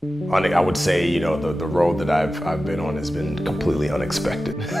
I would say, you know, the, the road that I've, I've been on has been completely unexpected.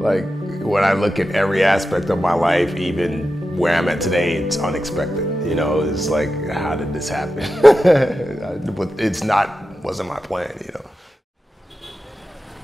like, when I look at every aspect of my life, even where I'm at today, it's unexpected. You know, it's like, how did this happen? but it's not, wasn't my plan, you know.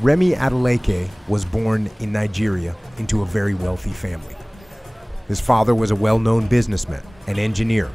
Remi Adeleke was born in Nigeria into a very wealthy family. His father was a well-known businessman and engineer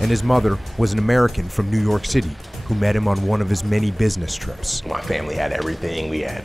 and his mother was an American from New York City who met him on one of his many business trips. My family had everything. We had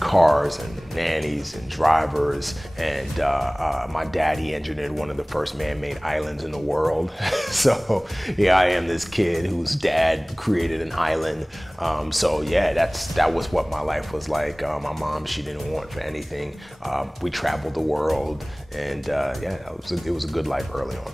cars and nannies and drivers. And uh, uh, my daddy engineered one of the first man-made islands in the world. so yeah, I am, this kid whose dad created an island. Um, so yeah, that's that was what my life was like. Uh, my mom, she didn't want for anything. Um, we traveled the world, and uh, yeah, it was, a, it was a good life early on.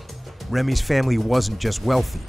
Remi's family wasn't just wealthy.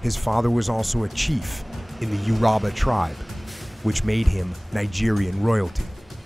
His father was also a chief in the Yoruba tribe, which made him Nigerian royalty.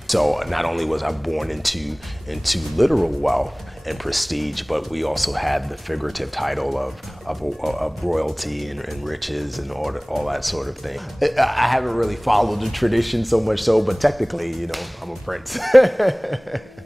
So not only was I born into, into literal wealth and prestige, but we also had the figurative title of, of, of royalty and, and, riches and all, all that sort of thing. I haven't really followed the tradition so much so, but technically, you know, I'm a prince.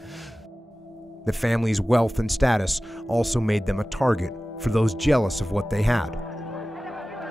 The family's wealth and status also made them a target for those jealous of what they had.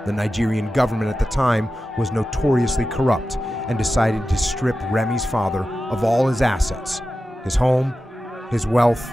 The Nigerian government at the time was notoriously corrupt and decided to strip Remi's father of all his assets, his home, his wealth,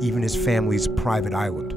even his family's private island.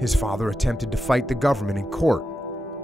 His father attempted to fight the government in court,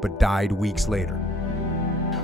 but died weeks later.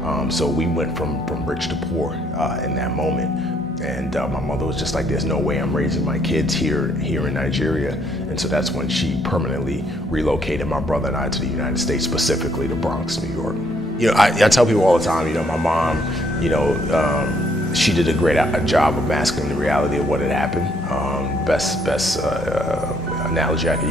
Um, so we went from, from rich to poor uh, in that moment. And uh, my mother was just like, there's no way I'm raising my kids here, here in Nigeria. And so that's when she permanently relocated my brother and I to the United States, specifically the Bronx, New York. You know, I, I tell people all the time, you know, my mom, you know, um, she did a great job of masking the reality of what had happened. Um, best, best uh, uh, analogy I could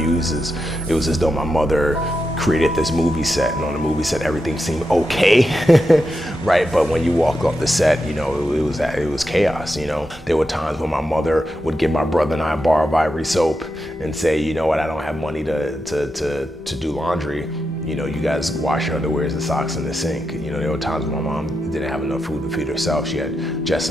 use is it was as though my mother created this movie set and on the movie set everything seemed okay right? But when you walk off the set you know it, it, was it was chaos you know? There were times when my mother would give my brother and I a bar of ivory soap and say you know what? I don't have money to to to, to do laundry you know, you guys wash your underwears and socks in the sink. You know, there were times my mom didn't have enough food to feed herself. She had just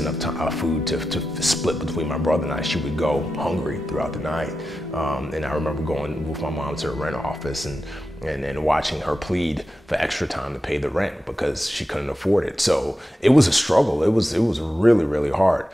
enough uh, food to, to split between my brother and I. She would go hungry throughout the night. Um, and I remember going with my mom to her rent office and, and, and watching her plead for extra time to pay the rent because she couldn't afford it. So it was a struggle. It was, it was really, really hard.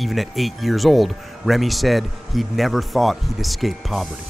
Even at eight years old, Remi said he'd never thought he'd escape poverty.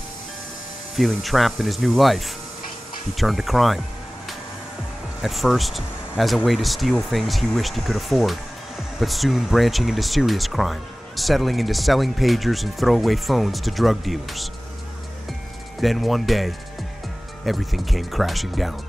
Feeling trapped in his new life, he turned to crime. At first, as a way to steal things he wished he could afford, but soon branching into serious crime, settling into selling pagers and throwaway phones to drug dealers. Then one day, everything came crashing down.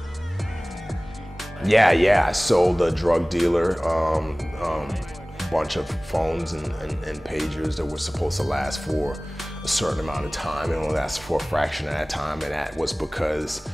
Yeah, yeah, I sold a drug dealer um, um, a bunch of phones and, and, and pagers that were supposed to last for a certain amount of time and only last for a fraction of that time, and that was because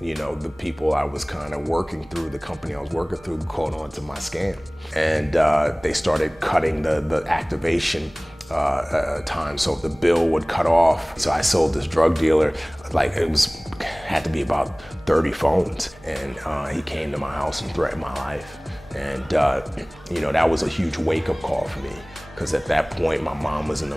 you know, the people I was kind of working through, the company I was working through, caught on to my scam. And uh, they started cutting the, the activation uh, uh, time, so the bill would cut off. So I sold this drug dealer, like it was, had to be about 30 phones. And uh, he came to my house and threatened my life. And, uh, you know, that was a huge wake up call for me. Because at that point, my mom was in the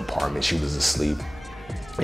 apartment, she was asleep.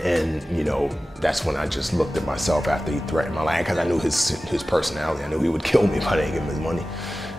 And you know, that's when I just looked at myself after he threatened my life because I knew his his personality. I knew he would kill me if I didn't give him his money.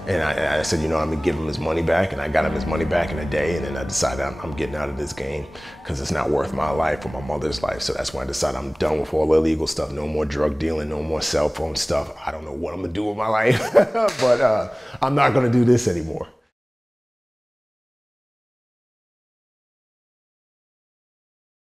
And I, I, said, you know, I'm gonna give him his money back. And I got him his money back in a day. And then I decided I'm, I'm getting out of this game because it's not worth my life or my mother's life. So that's when I decided I'm done with all the illegal stuff. No more drug dealing, no more cell phone stuff. I don't know what I'm gonna do with my life, but uh, I'm not gonna do this anymore.